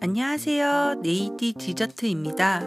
안녕하세요. 레이디 디저트입니다.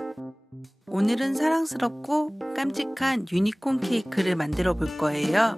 오늘은 사랑스럽고 깜찍한 유니콘 케이크를 만들어 볼 거예요.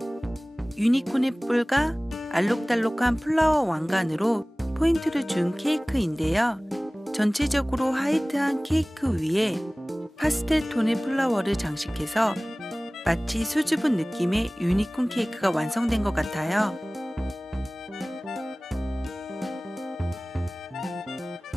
유니콘의 뿔과 알록달록한 flower 왕관으로 포인트를 준 케이크인데요. 전체적으로 화이트한 케이크 위에 파스텔 톤의 flower를 장식해서 마치 수줍은 느낌의 유니콘 케이크가 완성된 것 같아요.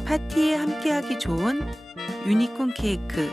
파티에 함께하기 좋은 유니콘 케이크.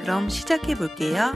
그럼 시작해 볼게요.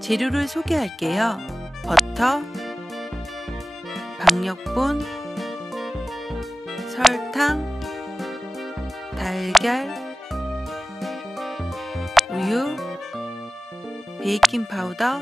재료를 소개할게요. 버터, 박력분, 설탕, 달걀, 우유, 베이킹 파우더,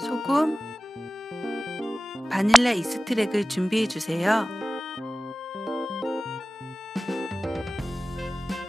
소금, 바닐라 익스트랙을 준비해 주세요.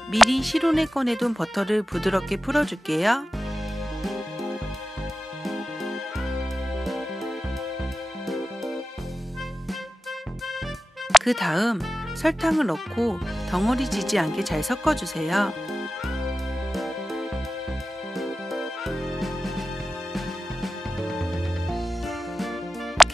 미리 실온에 꺼내둔 버터를 부드럽게 풀어줄게요. 그 다음 설탕을 넣고 덩어리 지지 않게 잘 섞어주세요.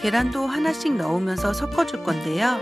계란도 하나씩 넣으면서 섞어줄 건데요.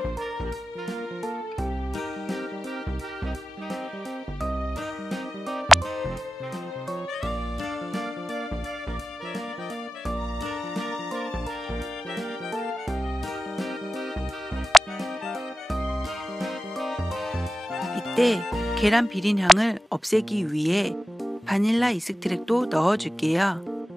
이때 계란 비린 향을 없애기 위해 바닐라 이스트랙도 넣어줄게요.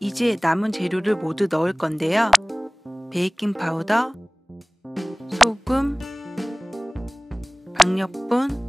이제 남은 재료를 모두 넣을 건데요. 베이킹 파우더, 소금, 박력분,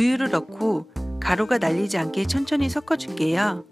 우유를 넣고 가루가 날리지 않게 천천히 섞어줄게요.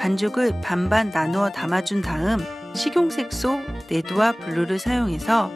반죽을 반반 나누어 담아준 다음 식용색소 red와 blue를 사용해서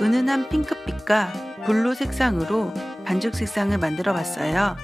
은은한 핑크빛과 blue 색상으로 반죽 색상을 만들어 봤어요.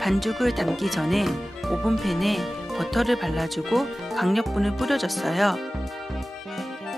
반죽을 담기 전에 오븐팬에 버터를 발라주고 강력분을 뿌려줬어요.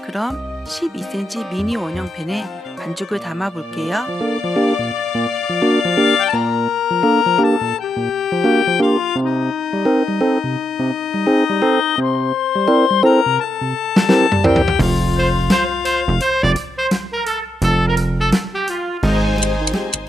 그럼 12cm 미니 원형팬에 반죽을 담아 볼게요.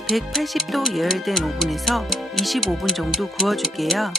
180도 예열된 오븐에서 25분 정도 구워줄게요.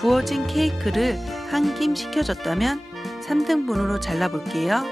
구워진 케이크를 한 김 식혀졌다면 3등분으로 잘라볼게요.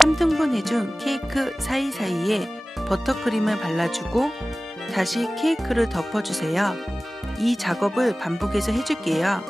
3등분 해준 케이크 사이사이에 버터크림을 발라주고 다시 케이크를 덮어주세요. 이 작업을 반복해서 해줄게요.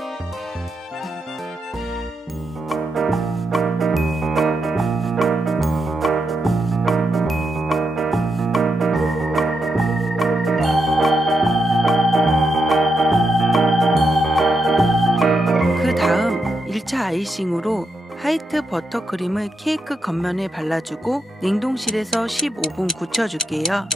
1차 아이싱으로 화이트 버터 크림을 케이크 겉면에 발라주고 냉동실에서 15분 굳혀줄게요.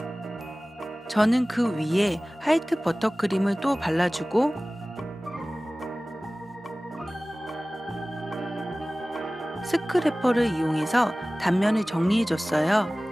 저는 그 위에 화이트 버터 크림을 또 발라주고 scraper를 이용해서 단면을 정리해줬어요.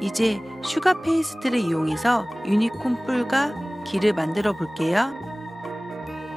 이제 sugar paste를 이용해서 유니콘 뿔과 귀를 만들어 볼게요.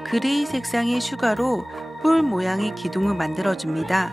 gray 색상의 sugar로 뿔 모양의 기둥을 만들어줍니다.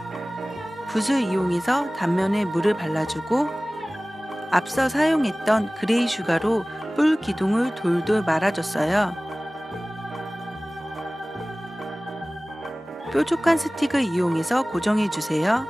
붓을 이용해서 단면에 물을 발라주고 앞서 사용했던 gray sugar로 뿔 기둥을 돌돌 말아줬어요. 뾰족한 스틱을 이용해서 고정해 주세요.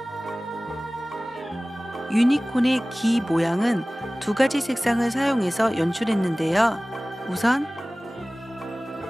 유니콘의 귀 모양은 두 가지 색상을 사용해서 연출했는데요. 우선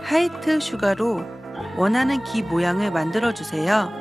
white sugar로 원하는 귀 모양을 만들어 주세요.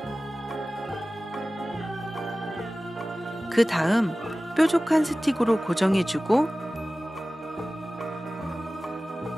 그 다음 뾰족한 스틱으로 고정해 주고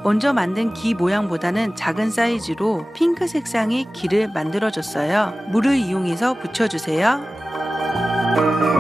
먼저 만든 귀 모양보다는 작은 사이즈로 핑크 색상의 귀를 만들어 줬어요. 물을 이용해서 붙여주세요.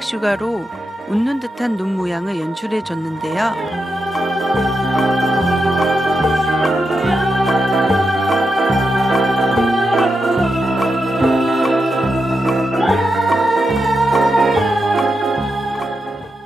black sugar로 웃는 듯한 눈 모양을 연출해 줬는데요.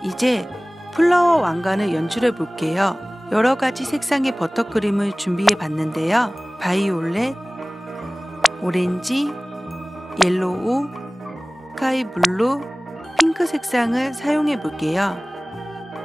이제 flower 왕관을 연출해 볼게요. 여러 가지 색상의 버터크림을 준비해 봤는데요. 바이올렛, 오렌지, yellow, sky blue, 핑크 색상을 사용해 볼게요.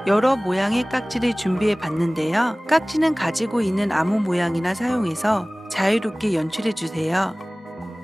여러 모양의 깍지를 준비해 봤는데요. 깍지는 가지고 있는 아무 모양이나 사용해서 자유롭게 연출해 주세요.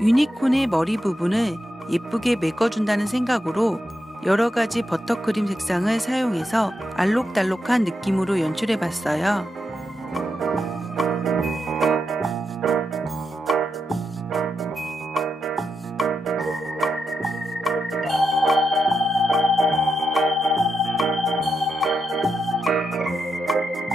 유니콘의 머리 부분을 예쁘게 메꿔준다는 생각으로 여러 가지 버터크림 색상을 사용해서 알록달록한 느낌으로 연출해 봤어요.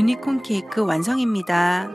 유니콘 케이크 완성입니다.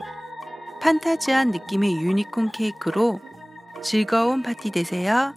판타지한 느낌의 유니콘 케이크로 즐거운 파티 되세요.